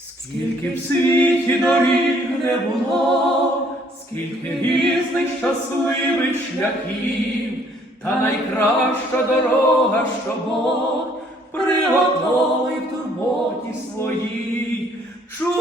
Скільки в світі доріг не було, скільки різних щасливих шляхів, та найкраща дорога, що Бог приготовив турботі своїй. Чуєш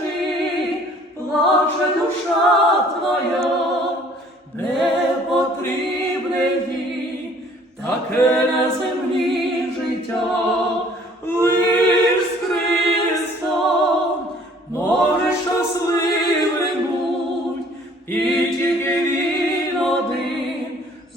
ти, плаче душа твоя, не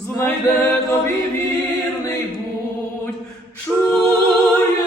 знайде тобі вірний будь. Чуєш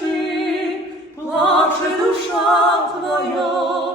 ти, плаче душа твоя,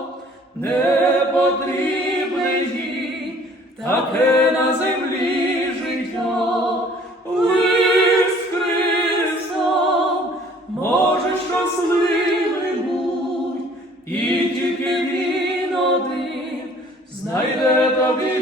не потрібне їй таке на землі життя, лиш з Христом може щасливим будь, і тільки Він один знайде тобі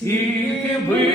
скільки би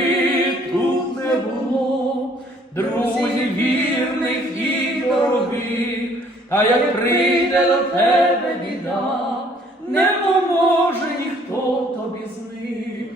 тут не було, друзів вірних і дорогих, а як прийде до тебе біда, не поможе ніхто тобі з них.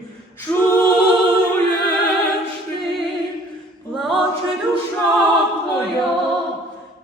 Чуєш ти, плаче душа твоя,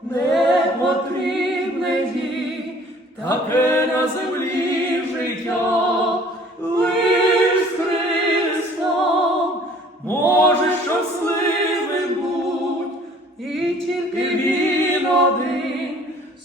не потрібне їй таке на землі життя,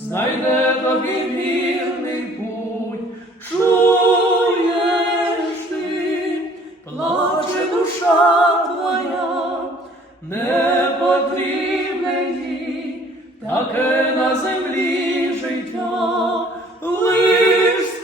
знайде тобі вірний путь. Чуєш ти, плаче душа твоя, не потрібне їй. Таке на землі життя, лиш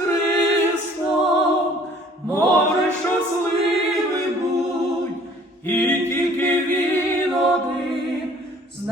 з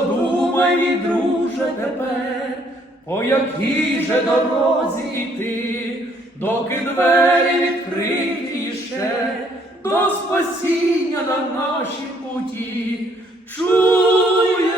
подумай, мій друже, тепер, по якій же дорозі йти, доки двері відкриті ще до спасіння на нашій путі. Чуєш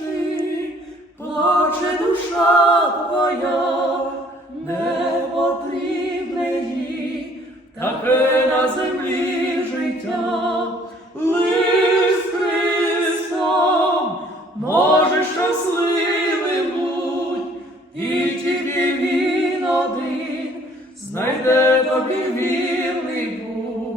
ти, плаче душа твоя,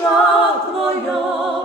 душа твоя,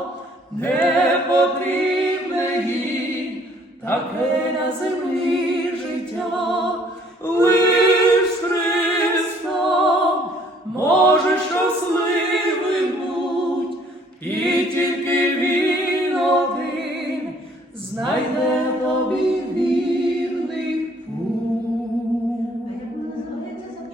не потрібне їй таке на землі життя, лиш Христом може щасливим будь, і тільки Він один знайде